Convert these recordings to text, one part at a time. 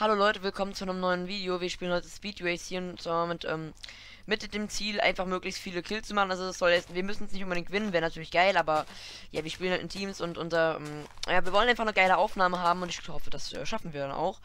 Hallo Leute, willkommen zu einem neuen Video. Wir spielen heute Speed Race hier und zwar mit, ähm, mit dem Ziel, einfach möglichst viele Kills zu machen. Also das soll jetzt, wir müssen es nicht unbedingt gewinnen, wäre natürlich geil, aber ja, wir spielen halt in Teams und unter, ähm, ja, wir wollen einfach eine geile Aufnahme haben und ich hoffe, das äh, schaffen wir dann auch.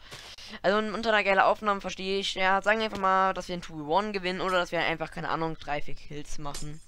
Also unter einer geile Aufnahme verstehe ich, ja, sagen wir einfach mal, dass wir ein 2-1 gewinnen oder dass wir einfach, keine Ahnung, 3-4 Kills machen.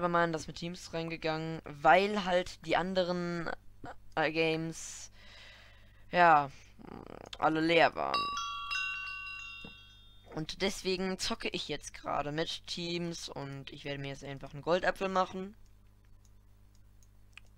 Aber mal in das mit Teams reingegangen, weil halt die anderen äh, Games ja alle leer waren. Und deswegen zocke ich jetzt gerade mit Teams und ich werde mir jetzt einfach einen Goldapfel machen.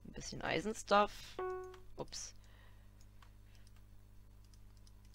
Ein bisschen Eisenstuff. Ups.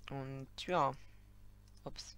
Und ja. Ups.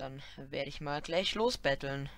Dann werde ich mal gleich losbetteln.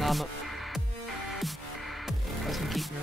Name. Was ein Gegner?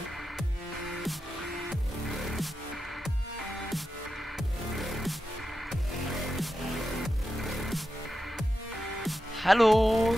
Hallo.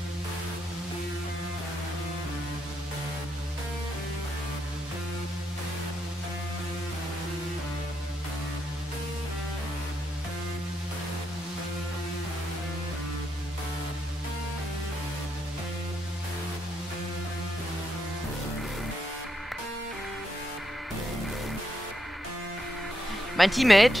Mein Teammate.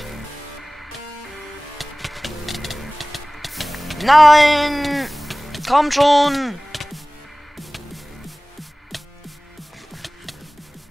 Nein! Komm schon!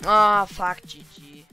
Ah, oh, fuck, GG.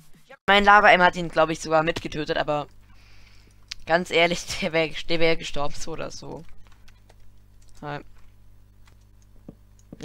Mein Lava-M hat ihn, glaube ich, sogar mitgetötet, aber ganz ehrlich, der wäre wär gestorben, so oder so. Ja,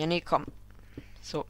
nee, komm. So.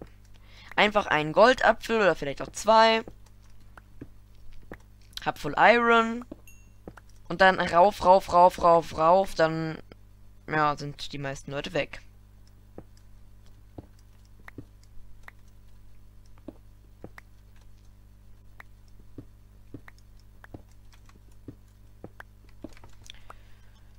Einfach einen Goldapfel oder vielleicht auch zwei. Hab Full Iron. Und dann rauf, rauf, rauf, rauf, rauf. Dann, ja, sind die meisten Leute weg.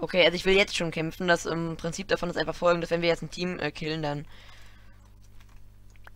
Okay, also ich will jetzt schon kämpfen. Das im Prinzip davon ist einfach folgendes, wenn wir jetzt ein Team äh, killen, dann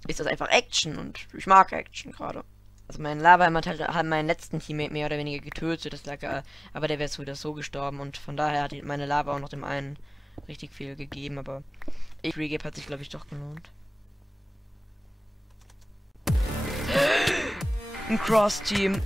ist das einfach Action und ich mag Action gerade. Also mein Lava hat halt meinen letzten Teammate mehr oder weniger getötet, das lag, äh, aber der wäre so oder so gestorben und von daher hat meine Lava auch noch dem einen richtig viel gegeben, aber ich Regap hat sich glaube ich doch gelohnt. Ein Cross-Team.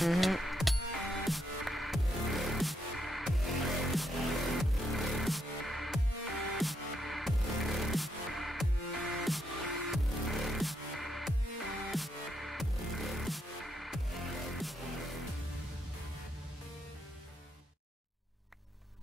Mhm.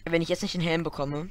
Wenn ich jetzt nicht den Helm bekomme.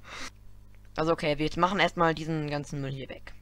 also okay, wir machen erstmal diesen ganzen Müll hier weg.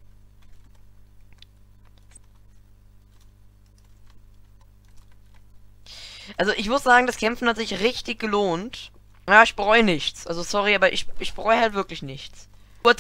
Also ich muss sagen, das Kämpfen hat sich richtig gelohnt. Ja, ich bereue nichts. Also sorry, aber ich, ich bereue halt wirklich nichts.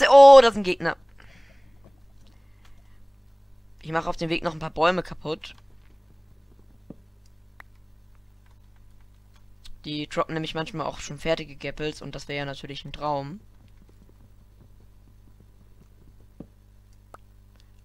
Oh, da sind Gegner. Ich mache auf dem Weg noch ein paar Bäume kaputt. Die droppen nämlich manchmal auch schon fertige Gappels und das wäre ja natürlich ein Traum.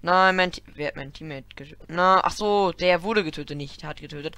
Nein, mein, wer hat mein Teammate getötet? Na, ach so, der wurde getötet, nicht hat getötet.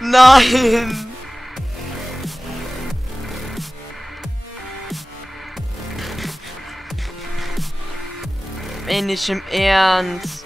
Nein! Ey, nicht im Ernst.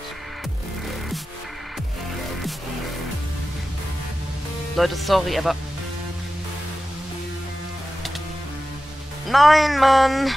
Leute, sorry, aber... Nein, Mann!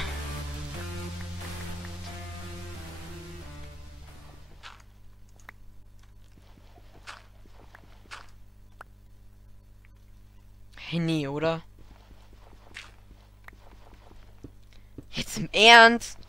Hey, nee, oder? Jetzt im Ernst?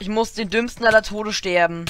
Ich muss den dümmsten aller Tode sterben.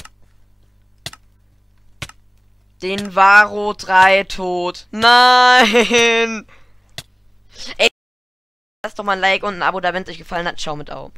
Den Varo 3 tot. Nein! Ey, lasst doch mal ein Like und ein Abo da, wenn es euch gefallen hat. Ciao mit Au.